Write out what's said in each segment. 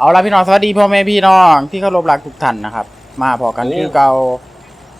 เอาละพี่น้องสวัสดีพ่อแม่พี่น้องที่เคารพรักทุกท่านนะครับ มาพอกันโอ้คือเก่า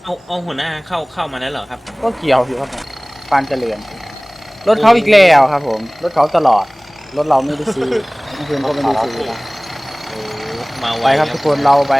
เอาเอาหัวหน้าเข้าเข้ามาแล้วเหรอครับ ก็เกี่ยวอยู่ครับผมปานเจริญรถเขาอีกแล้วครับ ผมรถเขาตลอดรถเราไม่ได้ซื้อเมื่อคืนก็ไม่ได้ซื้อนะโอ้มาไวไปครับทุกคนเราไป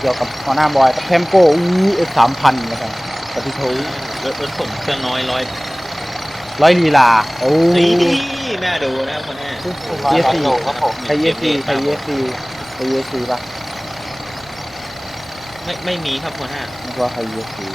เกี่ยวกับหัวหน้าบอยกับเทมโก้อู้เอฟสามพันนะครับปฏิโทรถรถส่งเครื่องน้อยร้อย ร้อยลีลา โอ้นี่น่าดูนะครับหัวหน้าเยสีครับผมใครเยสีใครเยสีใครเยสีปะไม่ไม่มีครับหัวหน้านึกว่าใครเยสี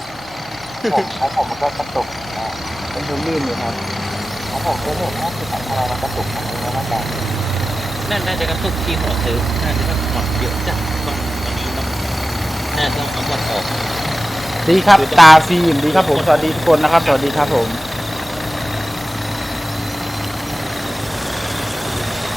ผมของผมมันก็กระตุกนะเป็นคนลื่นอยู่ครับของผมก็เห็นว่าคืออะไรมันกระตุกอะไรไม่แน่ใจน่าน่าจะกระตุกที่หัวซื้อน่าจะแบบหมดเยอะจัดต้องวันนี้ต้องน่าจะต้องเอาหมดออกดีครับ ตาฟิล์มดีครับผม สวัสดีทุกคนนะครับ สวัสดีครับผม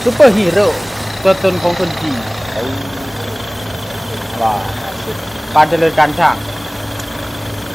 ซูเปอร์ฮีโร่ตัวตนของคนจีนเอ้ยว้าวปานเจริญการช่าง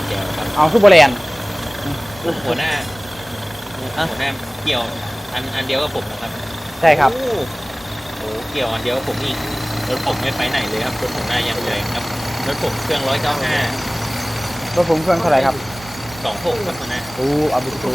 แก้วครับเอาซูเปอร์แลนด์หัวหน้าหัวหน้าเกี่ยวอันอันเดียวกับผมนะครับใช่ครับ โอ้โหเกี่ยวอันเดียวกับผมอีกรถผมไม่ไปไหนเลยครับรถผมหน้ายังแรงครับรถผมเครื่องร้อยเก้าห้ารถผมเครื่องเท่าไหร่ครับสองหกครับหัวหน้าอู้อาบิทู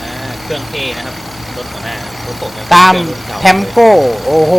อ่าเครื่องเทนะครับ รถหัวหน้ารถผมยังตามเครื่องรุ่นเก่แทมโก้ โอ้โห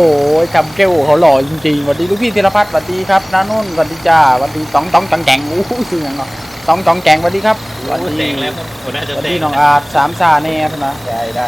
จำเก้วเขาหล่อจริงๆสวัสดีลูกพี่ธีรพัฒน์สวัสดีครับนานุ่นสวัสดีจ้าสวัสดีตองตองจังแกงอู้หูซื้อหยังเนาะตองตองแกงสวัสดีครับสวัสโอ้ดีแซงแล้วครับหัวหน้าสจะวัสแซดีงน้องอาร์ตสามซาแน่พะนะได้ได้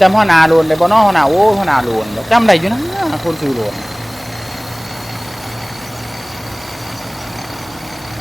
จำพ่อนาโลนได้บ่เน้อพ่อนาโอ้พ่อนาโลนจำได้อยู่นะคนซื้อโลน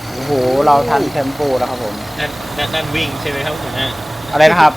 โอ้โหเราทันเทมโปแล้วครับผม นั่นนั่นนั่นวิ่งใช่ไหมครับหัวหน้าอะไรนะครับ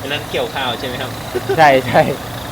อันนั้นเกี่ยวข้าวใช่ไหมครับใช่ใช่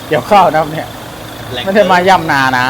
เกี่ยวข้าวนะครับเนี่ยแรงไม่ได้มาย่ำนานะ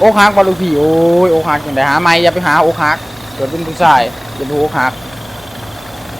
โอ๊กฮักบอลลูกพี่โอ้ยโอ๊กฮักอย่างไรหาไม่อย่าไปหาโอ๊กฮักเกิดเป็นผู้ชายอย่าดูโอ๊กฮัก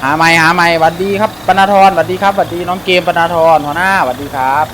หาไม่หาไม่หวัดดีครับปนาธรหวัดดีครับหวัดดีน้องเกมปนาธรหัวหน้าหวัดดีครับ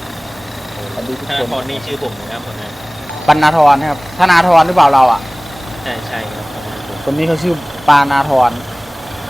หวัดดีทุกธคนานพรนี่ชื่อผมนะครับหัวหน้าปนาธรนะครับธนาธรหรือเปล่าเราอะใช่ใช่ครับหัวหน้าผม คนนี้เขาชื่อปานาธร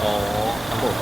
โอ้ครับผม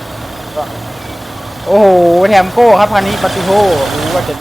โอ้โหแทมโก้ครับคันนี้ปฏิโทรู้ว่าจะ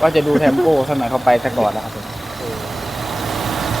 ว่าจะดูแทมโก้สักหน่อยเขาไปซะก่อนนะครับผม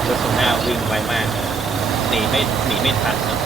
รถหัวหน้าวิ่งไวมากหนีไม่หนีไม่ทันครับ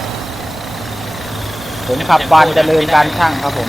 ผมขับวานเจริญการช่างครับผม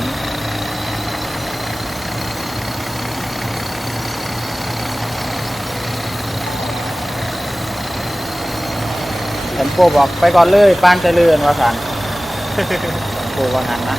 มโก้บอกไปก่อนเลยปานเจริญว่าสันแทมโก้ว่างั้นนะ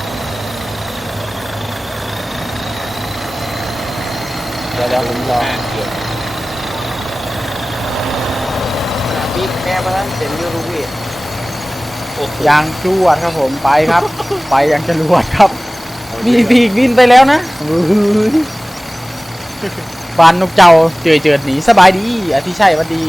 เดี๋ยวเดี๋ยวผมรอหน้าเกี่ยวพี่แม่มาทั้งเสียงยูรูพี่โอ้โหยางจวดครับผมไปครับ ไปยังจรวดครับ มีปีกบินไปแล้วนะอื้อหือฟานนกเจ้าเจอเจิดหนีสบายดีอาทิชัยหวัดดี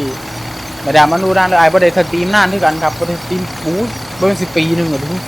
มาดามมานูนานเลยไอ้บ่ได้สตรีมนานที่กันครับบ่ได้สตรีมปูบ่เป็นสิปีหนึงเหรอทุก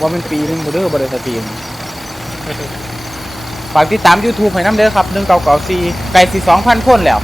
ว่าเป็นปีหนึงบ่เด้อบ่ได้สตรีมฝากติดตาม YouTube ให้น้ำเด้อครับ1994ไก่สิ2,000คนแล้ว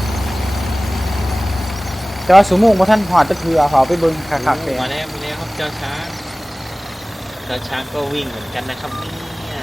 แต่ว่าสมุงบ่ทันฮอดตะคือเอาเขาไปเบิ่งคักๆเลยมาแล้วมาแล้วครับเจ้าช้างเจ้าช้างก็วิ่งเหมือนกันนะครับเนี่ย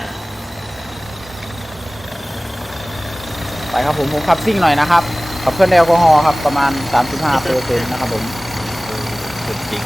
ไปครับผมผมขับซิ่งหน่อยนะครับ ขับเคลื่อนแอลกอฮอล์ครับประมาณ 35เปอร์เซ็นต์นะครับผมสุดจริง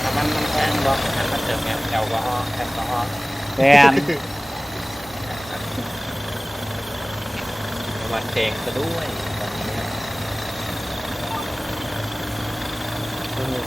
แต่มันมันแพงบอกมันเติมแอลกอฮอล์แอลกอฮอล์แทนวันแดงซะด้วยวันนี้นะ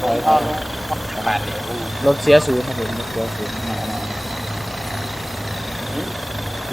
ก็ประมาณนี้รถเสียศูนย์ครับผมรถเสียศูนย์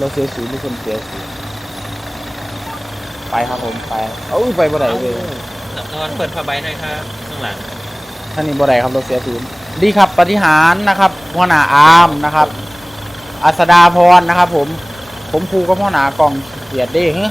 รถเสียศูนย์ทุกคนเสียศูนย์ ไปครับผมไปเอ้าไปบ่ได้เลยนอนเปิดผ้าใบหน่อยครับข้างหลังท่านนี้บ่ได้ครับรถเสียศูนย์ดีครับปฏิหารนะครับหัวหน้าอาร์มนะครับ อัสดาพรนะครับ ผม ผมครูกับพ่อหน้ากองเกียรติเด้ฮะ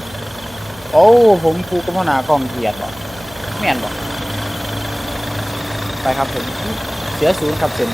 โอ้ผมครูกับพ่อหน้ากองเกียรติบ่แม่นบ่ไปครับผมเสียศูนย์ครับเซ็น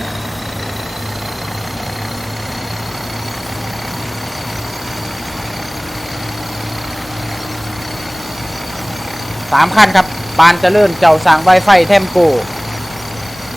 สามขั้นครับปานเจริญเจ้าสั่งไวไฟเทมโก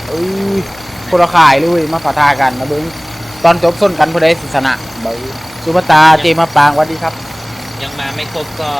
เอ้ยคนละขายเลยมาปะทากันนะเบิ้งตอนจบส้นกันพอได้สิสนะเบิ้งสุภตาเจมาปางสวัสดีครับ ยังมาไม่ครบก็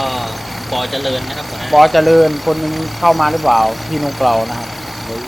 ปอเจริญนะครับหัวหน้าบอเจริญคนหนึงเข้ามาหรือเปล่าพี่นกเรานะครับเฮ้ย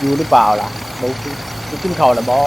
อยู่หรือเปล่าล่ะบอจะขึ้นเขาหรือบอ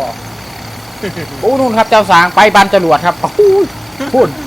โอ้นู่นครับเจ้าสางไปบันจรวดครับโอ้ยพูดโ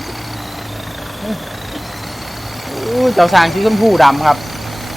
อ้ยเจ้าสางที่ชมพูดำครับ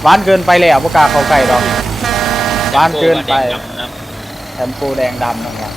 หวานเกินไปแล้วประกล้าศเขาไก่ดอกหวานเกินไปโกว่าแดงดำนะครับแถมโกแดงดำนะครับ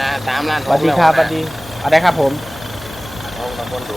นะสามล้านสวัสดีครับสวัสดีอะไรครับผมลองตะคนดู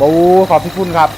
บูขอบพี่คุณครับ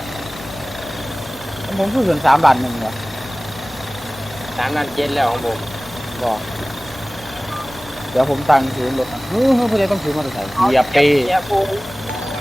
ผมพูดถึงสามบาทหนึ่งเหรอสามล้านเจ็ดแล้วของผมบอกเดี๋ยวผมตังค์ซื้อรถนะเฮ้ยเฮ้ยพวกนี้ต้องซื้อมอเตอร์ไซค์เหยียบเป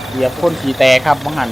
เจ็บปูเหยียบคนขี่แตกครับบังหัน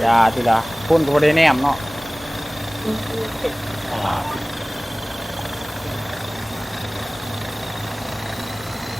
อย่าทีละคนก็บ่ได้แนมเนาะ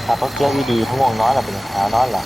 ถ้าเขาเชื่อวีดีเขามองน้อยหรอเป็นขาน้อยหรอ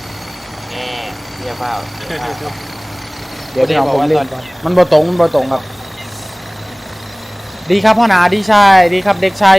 แง่เรียบเปล่าเดี๋ยวที่เอาผมเล่นก่อนมันบ่ตรงมันบ่ตรงครับ ดีครับพ่อหนาดีชายดีครับเด็กชาย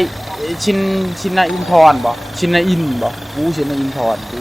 ชินชินนาอินทรบ่ชินนาอินบ่กูชินนาอินทรกู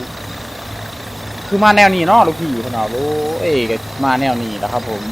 คือมาแนวนี้เนาะลูกพี่พ่อหนาโอ้เอ้ยก็มาแนวนี้แหล้วครับ ผม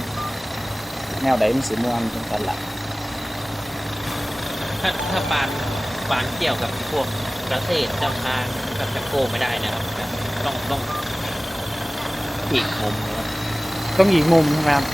แนวใดมันสิม่วนจังซั่นล่ะถ้าถ้าปานปานเกี่ยวกับพวกเกษตรจำทางกับจะโกไม่ได้นะครับ ต้องต้องอีกมุมนะครับต้องอีกมุมใช่ไหมครับ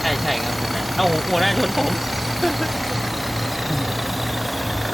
ใช่ใช่ครับหัวหน้าเอาหัวหน้าชนผม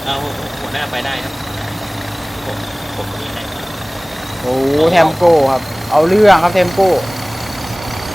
เอาหัวหน้าไปได้ครับผมผมมีให้โอ้แทมโก้ครับ เอาเรื่องครับเทมโก้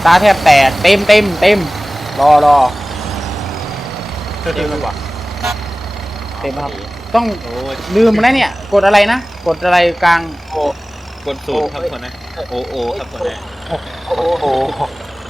ตาแทบแตกเต็มเต็มเต็มรอรอเต็มแล้ววะเต็มครับ ต้องโอ้ยลืมนะเนี่ย กดอะไรนะ กดอะไรกลางกดศูนย์ครับหัวหน้าโอโอครับหัวหน้าโอ้โห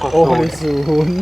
กดโอ้ศูนยย์ศูนย์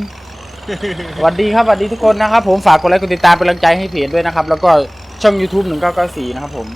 สวัสดีครับสวัสดีทุกคนนะครับ ผมฝากกดไลค์กดติดตามเป็นกำลังใจให้เพจด้วยนะครับ แล้วก็ช่อง YouTube 1994 นะครับผม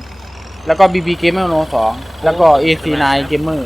แล้วก็ BB Gamer No 2แล้วก็ AC9 Gamer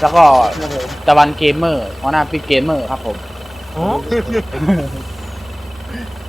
แล้วก็ตะวันเกมเมอร์หัวหน้าพี่เกมเมอร์ครับผม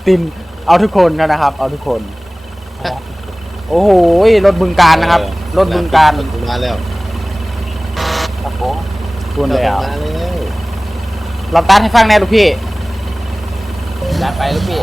ตินเอาทุกคนนะครับ เอาทุกคนโอ้โหรถบึงการนะครับ รถบึงการมาแล้วครับผมคุณแล้วมาแล้วเราตัดให้ฟังแน่ลูกพี่จัดไปลูกพี่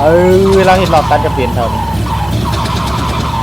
เออเราเห็นรอบตัดจะเปลี่ยนเท่านี้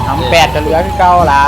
หำแปดจะเหลือคือเก่าล่ะ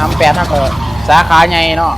หำแปดถ้าเกิด สาขาใหญ่เนาะ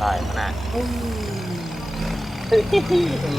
หน่อยขนาด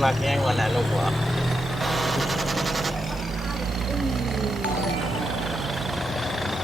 มาแกล้งวันนั้นลูกหัว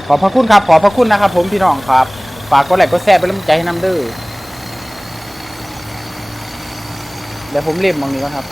ขอบพระคุณครับ ขอบพระคุณนะครับผมพี่น้องครับ ฝากกดไลค์กดแชร์เป็นกำลังใจให้น้ำเด้อเดี๋ยวผมเล่มมองนี้ก่อนครับ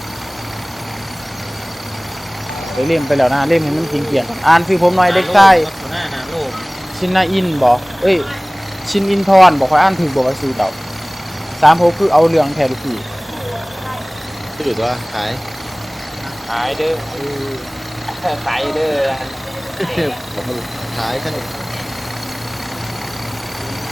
เดี๋ยวเล่มไปแล้วนะเล่มให้มันทิ้งเกียงอ่านคือผมหน่อยเด็กใต้ครับหัวหน้านาโลกชินนาอินบอกเอ้ย ชินอินทรบอกคอยอ่านถูกบอกว่าซื้อเต่าสามโพคือเอาเรื่องแทนลูกพี่ชื่อว่าขายขายเด้อขายเด้อขายขนม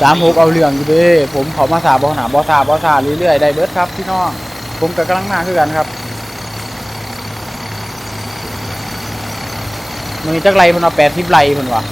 สามโพเอาเรื่องอยู่เด้ผมเขามาสาบอหนาบอสาบอสาเรื่อยๆได้เบิร์ดครับพี่น้องผมกับกำลังมาคือกันครับ มือจักไรพนเอาแปดทิปไรพนวะ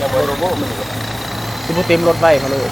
จะบริโภคมันสิบ่เต็มรถไว้พะโลก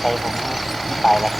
ไปผมไปแล้ว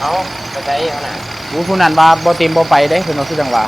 เอาไปใช้ขนาดอู้ผู้นั้นว่าบ่เต็มบ่ไปได้เพิ่นว่าคือจังหวะ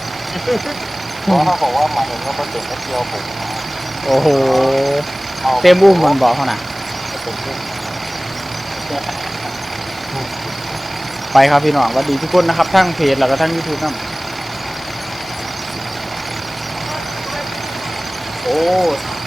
เพราะเขาบอกว่ามายถึงว่าโปรเจกต์ก็เที่ยวผมโอ้โห เต็มอุ้มมันบอกเขาน่ะ ไปครับพี่น้องสวัสดีทุกคนนะครับทั้งเพจแล้วก็ทั้ง YouTube นำโอ้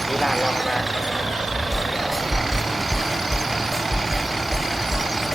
มีร้านแล้วนะ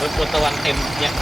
รถรถตะวันเต็มยัง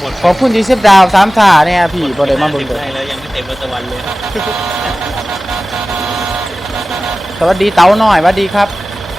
หมดขอบคุณที่เซฟดาวสามสาเนี่ยพี่บ่ได้มาเบิ่งเต็เลยได้แล้วยังไม่เต็มรถตะวันเลยครับสวัสดีเต๋าหน่อยสวัสดีครับ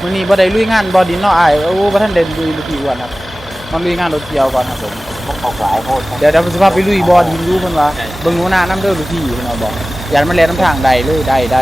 มื้อนี้บ่ได้ลุยงานบ่ดินเนาะอ้ายโอ้บ่ทันได้ลุยลูกพี่อ้วนครับ มาลุยงานรถเกี่ยวก่อนครับผมมันออกหลายโพดเดี๋ยวเดี๋ยวผมสิพาไปลุยบ่ดินรู้เพิ่นว่าเบิ่งหนูหน้าน้ำเด้อลูกพี่เพิ่นเอาบอกอยากมันแล่นน้ำทางใดเลยได้ได้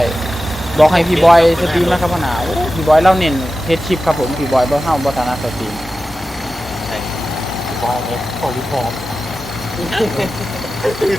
บอกให้พี่บอยสตรีมนะครับพ่อหนาโอ้พี่บอยเราเน้นเฮ็ดคลิปครับผมพี่บอยบ่เฮาบ่ถนัดสตรีมบอยเอ็กโอลิโพส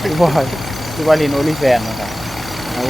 คือว่าคือว่าลินโอลิแฟนนะครับโอ้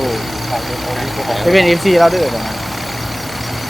ฝากเป็นโอลิฟแฟนจะเป็นเอฟซีเราเด้อตรงนั้น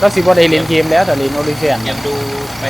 ก็สิบ่ได้เล่นเกมแล้วแต่ลินโอลิแฟนยังดูไป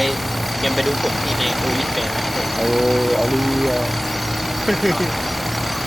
ยังไปดูผมที่ในโอลิสเปนนะครับผมเออเอาลีเอา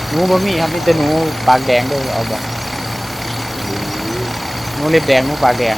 หนูบ่มีครับมีแต่หนูปากแดงเด้อเอาบ่หนูเล็บแดงหนูปากแดง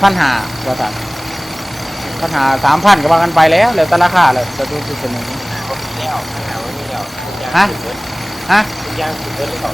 พันหาว่าซั่นพันหาสามพันก็ว่ากันไปแล้วแล้วแต่ราคาแล้วแต่ตัวคือเสนอเขามีแล้วขนาดว่ามีแล้วทุกอย่างฮะถึงเบิดฮะทุกอย่างถึงเบิดเลยเหรอ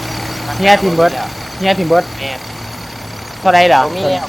เฮียทีมเบิร์ดเฮียทิมเบิร์ดแม่เท่าไรเด้อเขามีแล้ว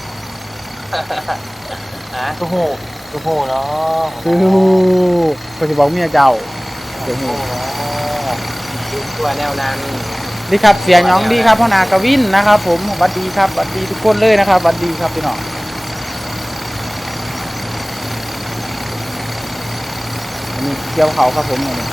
ฮะโอ้โห โอ้โหเนาะคือก็สิบอกเมียเจ้าเดี๋ยวโอ้นี้โหเนาะตัวแนวนั้นดีครับ เสียงน้องดีครับพ่อนากวินนะครับ ผมสวัสดีครับสวัสดีทุกคนเลยนะครับสวัสดีครับพี่น้องอันนี้เกี่ยวเขาครับผมอันนี้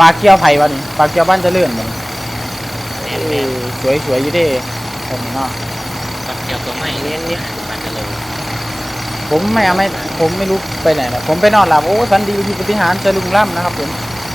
ปลาเกี่ยวไผ่วะนี่ปลาเกี่ยวบ้านเจะเลื่อนมันแน่นเอแน่นอสวยสวยอยู่เด้ผมเนาะปักเกี่ยวตัวใหม่เน้นเนี่ยมันจะเลย ผมไม่เอาไม่ผมไม่รู้ไปไหนนะผมไปนอนหลับโอ้สันดีอยู่ปฏิหารย์เจอลุงล่ำนะครับผม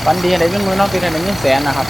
วันดีอะไรเงินมือน้องตีอะไรเงินแสนนะครับ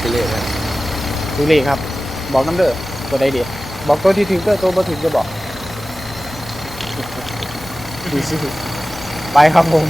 ไปเรื่อยนะดูเลขครับ บอกน้ำเด้อตัวใดเดียวบอกตัวที่ถึงเด้อตัวบ่ถึงจะบอกดีสิไปครับผม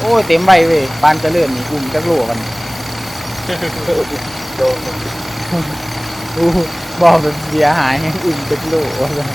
โอ้ยเต็มใบเว้ยปานเจะเลื่อนนี่กลุ่มจักโลกันโดน อู้บอกเป็นเสียหายให้อุ่มจักโลว่าซั่น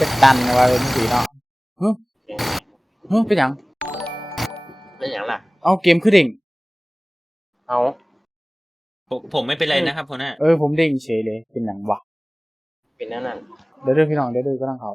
จักตันว่าเป็นสีเนาะฮึฮึเป็นหยังเป็นอย่างล่ะ เอาเกมคือเด้งเอาผมผมไม่เป็นไรนะครับผมน่ะเออผมเด้งเฉยเลย เป็นหยังวะเป็นนั่นนั่นเดี๋ยวเด้อพี่น้องเดี๋ยวเด้อก็ต้องเขา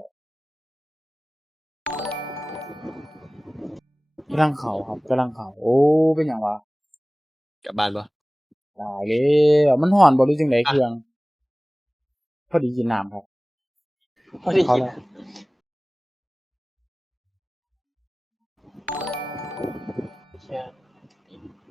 กำลังเขาครับกำลังเขา โอ้ เป็นหยังวะกลับบ้านปะ ตายเลยมันห่อนบ่หรือจังไดเครื่อง พอดีกินน้ำครับ พอดีเขาแล้ว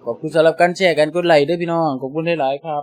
ขอบคุณสำหรับการแชร์กันกดไลค์ด้วยพี่น้อง ขอบคุณหลายๆครับ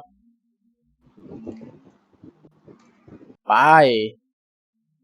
ไป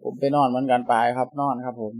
ผมไปนอนเหมือนกันไปครับ นอนครับผม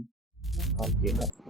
ขอบคุณครับ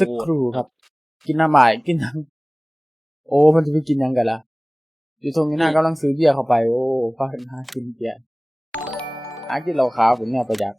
สักครู่ครับ กินน้ำบ่ายกินน้ำโอ้ มันจะไปกินหยังกันล่ะอยู่ตรงนี้หน้ากำลังซื้อเบียร์เข้าไป โอ้ฟ้าเป็นหากินเบียร์หากินเหล้าขาวผมเนี่ยประหยัด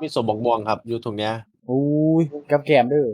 มีสมบอกบวงครับ อยู่ตรงเนี้ยอุ้ยกับแกมเด้อ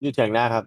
อยู่เถียงหน้าครับ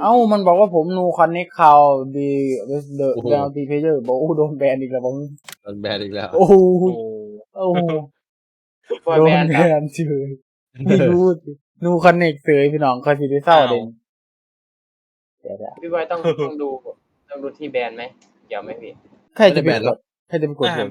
เอ้ามันบอกว่าผมนูคอนเนคคาวดีเดอะโอ้โหเดลตีเพเยอร์บอกโอ้โดนแบนอีกแล้วผมโดนแบนอีกแล้ว โอ้โหโอ้โอ้โหบอยโดแบนนด์แบครับนเฉยไม่รู้สิ นูคอนเนคเสยพี่น้องคอยสิได้เศร้าเด่นเดี๋ยวๆพี่บอยต้องต้องดูต้องดูที่แบนไหมเกี่ยวไหมพี่ใครจะไปไม่ได้แบนกหรอดใครจะไปกดผม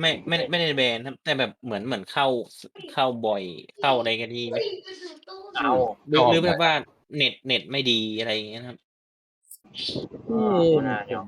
ไม่ไม่ไม่ได้แบนครับแต่แบบเหมือนเหมือนเข้าเข้าบ่อยเข้าอะไรกันที่ไม่เอาหรือหรือแบบว่าเน็ตเน็ตไม่ดีอะไรอย่างเงี้ยครับอ๋อหัวหน้าเนาะ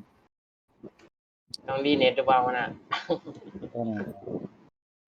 ต้องรีเน็ตหรือเปล่าหัวหน้า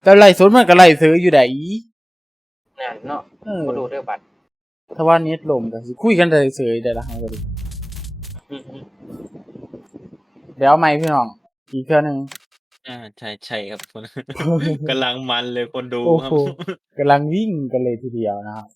แต่ไล่สดมันก็ไล่ซื้ออยู่ไหน นั่นเนาะเออมาดูเรื่องบัตรถ้าว่าเน็ตลมก็สิคุยกันได้เสยได้ละครับก็ดีอืมเดี๋ยวเอาไม้พี่น้อง อีกเครื่องหนึง อ่าใช่ใช่ครับคน กำลังมันเลยคนดูโอ้ครับโห กำลังวิ่งกันเลยทีเดียวนะครับ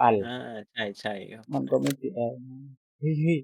อัน อ่าใช่ใช่ครับมันก็ไม่ติดแอร์นะเฮ้ยเฮ้ย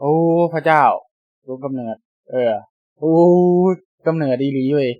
โอ้ พระเจ้ารู้กำเนิด เออ โอ้กำเนิดดีหลีเว้ย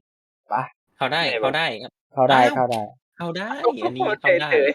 ไปเข้าได้เข้าได้ครับ เข้าได้อ้าว เข้าได้ เข้าได้ อันนี้เข้าได้ เฉย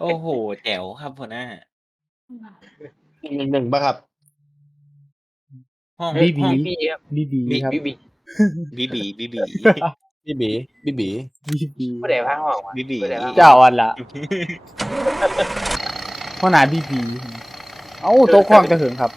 โอ้โห แจ๋วครับหัวหน้า หนึ่งหนึ่งป่ะครับ ห้องบีบี ห้องๆพี่ครับบีบีครับ บีบีบีบีบีบีบีบีบีบีบีบีผู้ใดพังห้องวะบีบีผู้ใดพังเจ้าอันละพ่อหนาบีบี เอ้าโต๊ะควางจะถึงครับ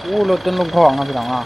โอ้รถจนลงคลองครับพี่น้องอะ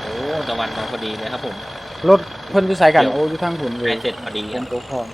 โอ้ ตะวันมาพอดีเลยครับผมรถเพิ่นจะใส่กันโอ้อยู่ทางผุนเลใกล้ยเสร็จพอดีผครัมบโต๊ะคลอง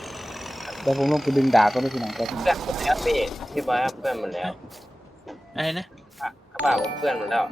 เดี๋ยวผมลงไปดึงดาบก็ได้พี่น้องก็เพื่อนหมดแล้วพี่พี่บอยครับเพื่อนหมดแล้วอะไรนะกระเป๋าผมเพื่อนหมดแล้ว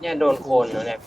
เนี่ยโดนโคนเนาะเนี่ย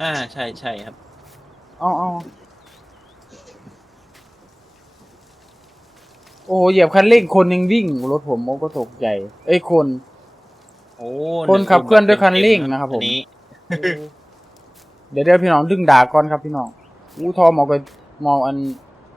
อ่าใช่ใช่ครับ เอ้าเอ้าโอ้เหยียบคันเร่งคนยังวิ่งรถผมโอ้ก็ตกใจ เอ้ยคนโอ้คนขับเคลื่อนด้วยคันเร่งนะครับผม อันี้เดี๋ยวเดี๋ยวพี่น้องดึงด่าก่อนครับพี่น้อง อู้ทอหมอกระหมออัน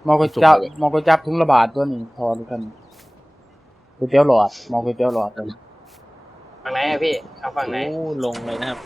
หมอกระจับหมอกระจับทุงระบาดตัวนี้ทอดูกันก๋วยเตี๋ยวหลอดหมอก๋วยเตี๋ยวหลอดตัวนี้ฝั่งไหนอะพี่เข้าฝั่งไหน โอ้ลงเลยนะครับ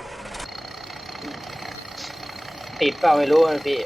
ติดเปล่าไม่รู้อะพี่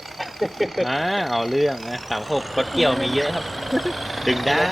อ่าเอาเรื่องนะสามหกรถเกี่ยวมีเยอะครับ ดึงได้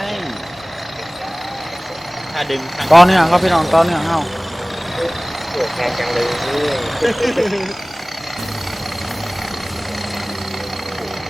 ถ้าดึงทางตอนเนื่องครับพี่น้องตอนเนื่องเอ้าปวดแขนจังเลย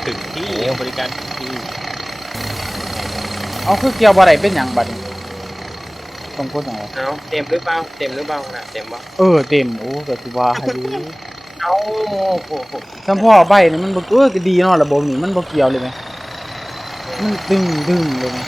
ถึงที่บริการถึงที่เอาคือเกี่ยวบ่ได้เป็นหยังบัดนี้ต้องพูดยังไงเอาเต็มหรือเปล่าเต็มหรือเปล่านะเต็มบ่เออเต็มโอ้ก็สิว่าให้อยู่เอาโอ้โหทั้งพ่อใบนี่มันบ่เออก็ดีเนาะระบบนี่มันบ่เกี่ยวเลยไหมมันดึงดึงเลยไหม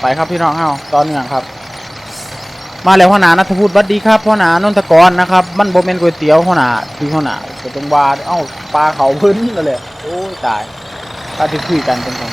ไปครับพี่น้องเฮาตอนเนื่องครับ มาแล้วหัวหน้านัทพูดบัดดีครับหัวหน้านนทกรนะครับมันบ่แม่นก๋วยเตี๋ยวหัวหน้าคือหัวหน้าก็ต้องว่าเอ้าปลาเขาเพิ่นนั่นแหละโอ้ยตายถ้าที่คุยกันเป็นคน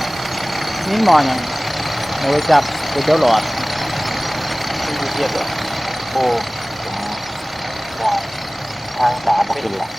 นี่มอหยังเอาไว้จับก๋วยเตี๋ยวหลอดมีเทียบเหรอโอ้ทางสาบกินละ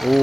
โอ้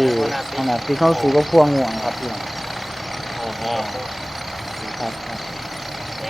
ขนาดที่เข้าสู่ก็พวงง่วงครับพี่น้องโอ้โหครับ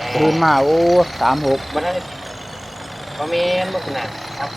ครับตื่นมาโอ้สามหกมันได้บ่แม่นบ่ขนาดครับ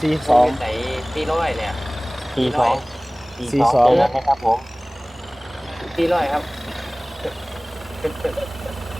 สี่สสอองงใส่ตีร้อยเนี่ยทีสองสี่สองเจอนะครับผมตีร้อยครับ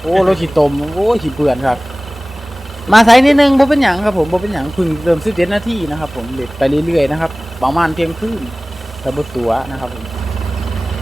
โอ้รถขี่ตมโอ้ขี่เปื่อนครับ มาไซนิดนึงบ่เป็นหยังครับผมบ่เป็นหยังเพึ่งเริ่มสิบเจ็ดนาทีนะครับ ผมเด็ดไปเรื่อยๆนะครับประมาณเที่ยงคืนแต่บ่ตัวนะครับผม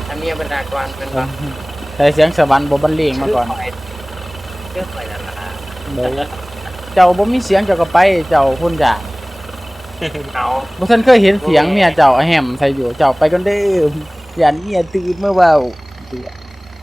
ถ้าเมียบรรดากรเป็นว่าใส่เสียงสวรรค์บ่บรรเลงมาก่อน เรื่องไปนั่นล่ะเดี๋ยวเจ้าบ่มีเสียงเจ้าก็ไป เจ้าคนอยากเอาบ่ทันเคยเห็นเสียงเมียเจ้าแหมใส่อยู่ เจ้าไปกันเด้ออย่าเมียตื่นเมื่อเว้า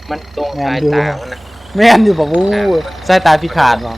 มันตรงสายตามันนะแม่นอยู่บ่วู้สายตาพิฆาตบ่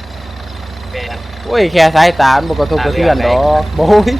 แม่นโอ้ยแค่สายตามันบ่กระทบกระเทือนดอกโอ้ย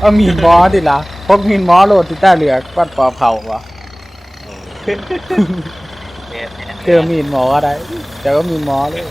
เอามีดหมอดิล่ะพกมีดหมอโลดที่ตาเหลือกวัดปอเผาวะแม่นแม่น เจอมีดหมอก็ได้แต่ก็มีดหมอเลย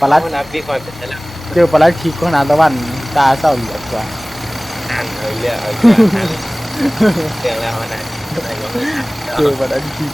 ปลาลัดมันนับพี่คอยเป็นแต่ละเจอปลาลัดคิกขนาดตะวัน ตาเศร้าเหลือกกว่าอ่านเอาเรื่องเอาเรื่องอ่านเรื่องแล้วนะอะไรวะเจอปลาลัดคิก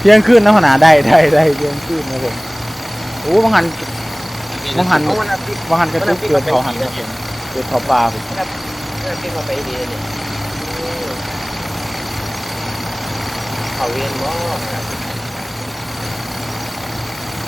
เที่ยงคืนนะขนาดได้ได้ได้เที่ยงคืนนะผมโอ้บางหันบางหันเอามันนับพี่บางหันกระตุกเกิดเขาหันนะผมเกิดเขาปลาผมนับพี่มาไปดีเนี่ย เขาเวียนว่า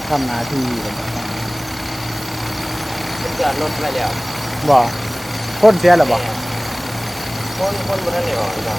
ทำหนาทีเลยเป็นจอดรถไปแล้วบ่คนเสียหรอบ่คนคนบนนั้นเลยบอกพี่น้อง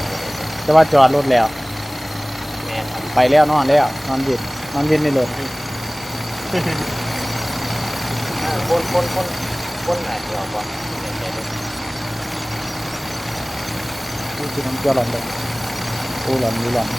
แต่ว่าจอดรถแล้ว แม่ครับไปแล้วนอนแล้วนอนเย็นนอนเย็นในรถคนคนคนคนไหนเดียวก่อนอู้คือน้ำเกลือหลอนเลยอู้หลอนอู้หลอน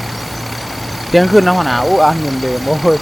ตียงคืนนะหัวหน้าอู้อ่านเงินเดิมโอ้ย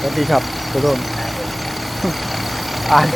สวัสดีครับทุกคนอ่าน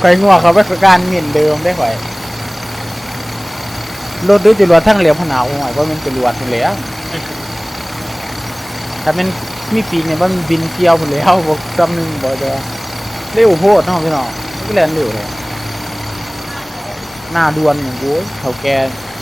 ไข่งัวเขาไปประการเงินเดิมได้ข่อยรถด้วยจรวดทั้งเหลียวหัวหน้าโอ้ยว่ามันจรวดพุ่นแล้วถ้ามันมีปีกเนี่ยมันบินเกี่ยวพุ่นแล้วบอกจำหนึ่งบอกจะเร็วโพดเนาะพี่น้องมันก็แล่นเร็วเลยหน้าดวนอย่างกูเขาแก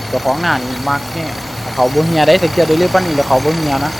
เจ้าของหน้านี่มักเนี่ยเขาบ่เฮียได้แต่เกี่ยวได้เรื่อยปานนี้แล้วเขาบ่เฮียนะ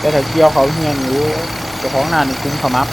แต่ถ้าเกี่ยวเขาเฮียนี่โอ้เจ้าของหน้านี่คุ้มขมับ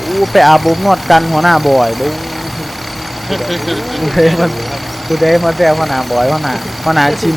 อู้ไปอาบอบนวดกันหัวหน้าบ่อยดูกูได้มากูได้มาแซวหัวหน้าบ่อยหัวหน้าหัวหน้าชิน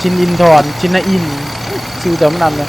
ชินอินทรชินนาอินชื่อจำนำเลย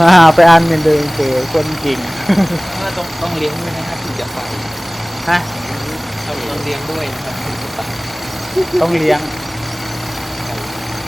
ฮ่าไปอ่านเมนเดิมเจอคนเก่งว่าต้องต้องเลี้ยงด้วยนะครับถึงจะไปฮะต้องต้องเลี้ยงด้วยนะครับถึงจะไปต้องเลี้ยง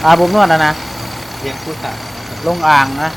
อาบอบนวดนะนะเลี้ยงผู้สาวลงอ่างนะ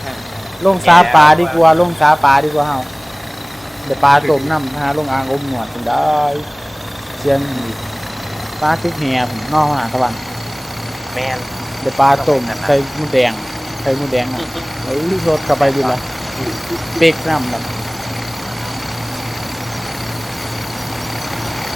ใช่ใช่ลงซาปลาดีกว่าลงซาปลาดีกว่าเฮาเดี๋ยวปลาต้มน้ำนะฮะลงอ่างอมหนวดถึงได้เชียงอีกปลาตึกแหผมนอกหาตะวันแมนเดี๋ยวปลาต้มไข่มูแดงไข่มูแดงน่ะเอ้ยรสเข้าไปดูละเป๊กน้ำแบบ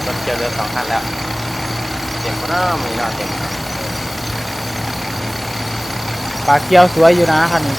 รถเจอเรือสองคันแล้วเจต็มก็น่าไม่น่าเต็มครับ ปลาเกี้ยวสวยอยู่นะคันนี้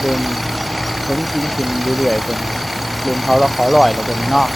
เดินผมกินกินเรื่อยๆจนลืมเขาแล้วเขาลอยเราเป็นนอก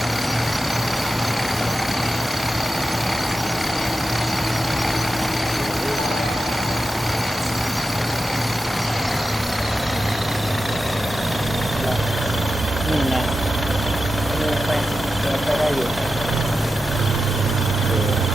นี่ไงเดินไปเดินไปได้อยู่เออ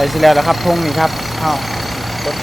ได้สิแล้วนะครับทงนี่ครับเอ้ารถ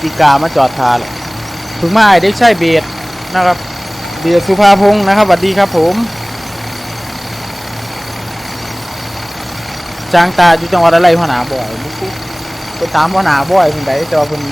ปีกามาจอดทาเลยถึงมาไอ้เด็กใช่เบียดนะครับ เบียดสุภาพงศ์นะครับสวัสดีครับผมจางตาอยู่จังหวัดอะไรพ่อหนาบ่อยบุกุไปตามพ่อหนาบ่อยเพิ่นได้แต่ว่าเพิ่น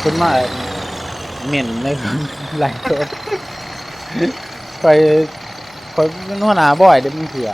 เพิ่นมาเหม็นในเพิ่นหลายตัวคอยคอยพ่อหนาบ่อยเดี๋ยวมึงเถื่อ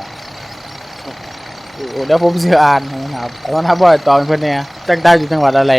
เดี๋ยวผมสิอ่านให้พ่อหนาพ่อหนาบ่อยตอนเพิ่นเนี่ยจางตาอยู่จังหวัดอะไร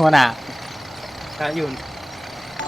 พ่อหนาถ้าอยู่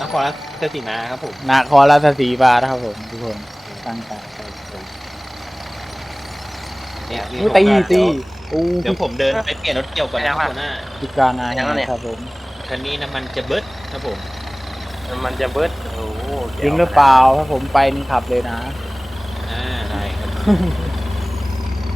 นครราชสีมาครับผมนาคอราชสีมานะครับผมทุกคนจางตาเนี่ยอู้ตีตีอู้เดี๋ยวผมเดินไปเปลี่ยนรถเกี่ยวก่อนนะครับหัวหน้าพิการนายครับผมคันนี้น้ำมันจะเบิดครับผมมันจะเบิดโอ้โหจริงหรือเปล่าถ้าผมไปนี่ขับเลยนะอ่าได้ครับ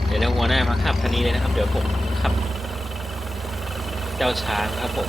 เดี๋ยวเดี๋ยวหัวหน้ามาขับคันนี้เลยนะครับ เดี๋ยวผมขับ เจ้าช้างครับผม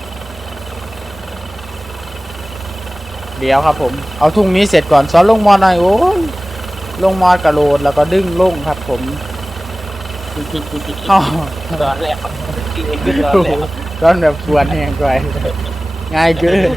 เดี๋ยวครับผม เอาทุ่งนี้เสร็จก่อนซ้อนลงมอหน่อยโอ้ยลงมอกระโดดแล้วก็ดึงลงครับ ผมเข้าร้อนแล้วกินขึ้นร้อนแล้วร้อนแบบควรแหงไกลง่ายเกิน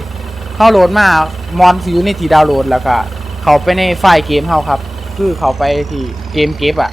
เข้าโหลดมา มอนฟิวในที่ดาวน์โหลดแล้วก็ เขาไปในไฟล์เกมเขาครับ คือเขาไปที่เกมเก็บอะ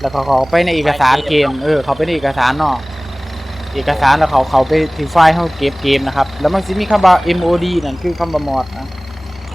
แล้วก็เขาไปในเอกสารเกม เออ เขาไปในเอกสารเนาะเอกสารแล้วเขาเขาไปที่ไฟล์เขาเก็บเกมนะครับ แล้วมันจะมีคำว่า MOD นั่นคือคำว่ามอดนะ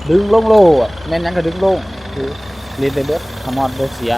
ดึงลงโลอะแม่นยังก็ดึงลงคือเรียนไปเบิดขมอดเบิดเสีย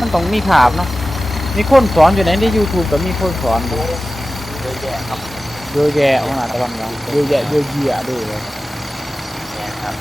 มันต้องมีภาพเนาะ มีคนสอนอยู่ในใน YouTube ก็มีคนสอนอยู่เยอะแยะครับเยอะแยะเอาหน้าตะวันวะเยอะแยะเยอะเยียด้วยเลยเนี่ยครับ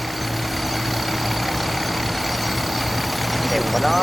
เต็มก็น่า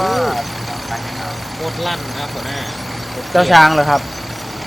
ไปครับโคตรลั่นครับหัวหน้าเจ้าช้างเหรอครับ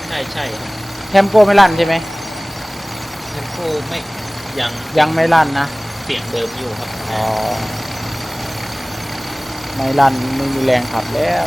ใช่ใช่ครับแทมโก้ไม่ลั่นใช่ไหมเทมโปไม่ยังยังไม่ลั่นนะ เสียงเดิมอยู่ครับอ๋อ ไม่ลั่นไม่มีแรงขับแล้ว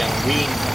ยังวิ่งครับ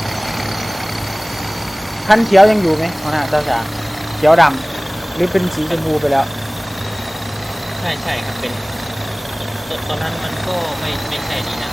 คันเขียวยังอยู่ไหมหัวหน้าเจ้าช้างเขียวดำหรือเป็นสีชมพูไปแล้ว ใช่ใช่ครับเป็นตตอนนั้นมันก็ไม่ไม่ใช่นี่นะ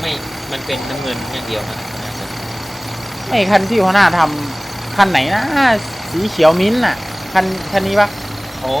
ไม่ มันเป็นน้ำเงินอย่างเดียวนะครับไม่คันที่หัวหน้าทำคันไหนนะสีเขียวมิ้นท์น่ะ คันคันนี้ปะโอ้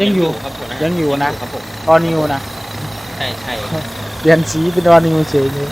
ยังอยู่ครับผมนะยังอยู่นะครับผมออนิวนะใช่ใช่ครับเปลี่ยนสีเป็นออนิวเฉยเลย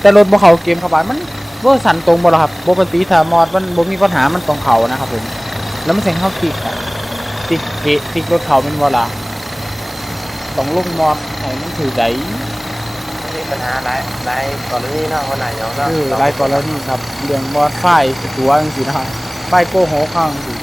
แต่รถบ่เขาเกมเข้าไปมัน เวอร์สันตรงบ่หรอครับปกติถ้ามอดมันบ่มีปัญหามันตรงเขานะครับผมแล้วมันเสียงเข้าติกอะติกเกะติกรถเขาเป็นบ่ล่ะต้องลงมอดให้มันถือใจมีปัญหาหลายหลายกรณีเนาะคนไหนเนาะเออรายก่อนแล้วนี่ครับเรื่องมอดไฟสิตัวจังซี่นะครับไฟโกโหข้างสิ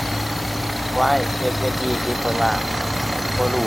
ไหว้เอฟเอจีที่คนว่าโบลู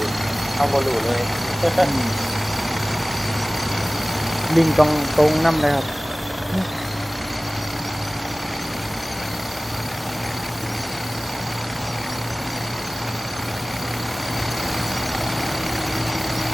เข้าโบลูเลยอืมลิงตรงตรงน้ำเลยครับ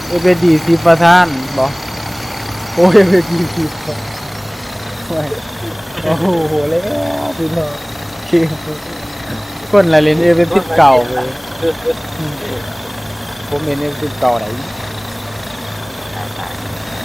เอเบดีสิประธานบอกโอ้ยเอเบดีสิโอ้โหแล้วพี่น้องคือคนละเล่นเอเบติเก่าเลยผมเล่นเอเบติเก่าไหน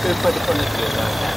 คือคนคนละเกี่ยวเลยนะ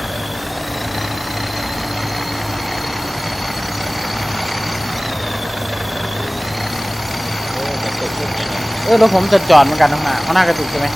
โอ้กระตุกลูกเนี่ยเอรถผมจะจอดเหมือนกันข้งหน้าข้าหน้ากระตุกใช่ไหม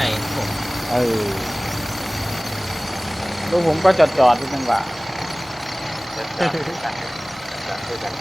ช่ใช่ครับผมเออรถผมก็จอดจอดเป็นจังหวะคือกันร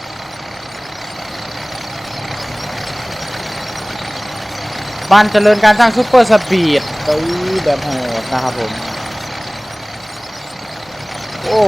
บ้านเจริญการสร้างซูเปอร์สปีดเอ้ยแบบโหดนะครับผม โอ้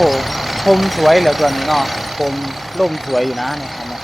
พรมสวยเหลือเกินเนาะพรมล่มสวยอยู่นะเนี่ยอันเนี้ย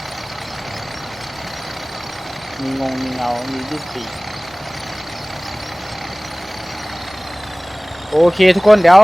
มีงงมีเงา มียี่สิบ โอเคทุกคนเดี๋ยว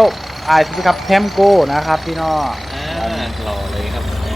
อ่าสวัสดีครับแทมโก้นะครับพี่น้องอ่ารอเลยครับอ่า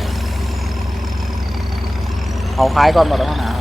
เขาคล้ายก่อนหมดแล้วมั้งนะ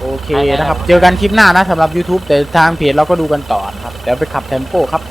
โอเคนะครับ เจอกันคลิปหน้านะสำหรับ YouTube แต่ทางเพจเราก็ดูกันต่อนะครับ เดี๋ยวไปขับแทมโก้ครับ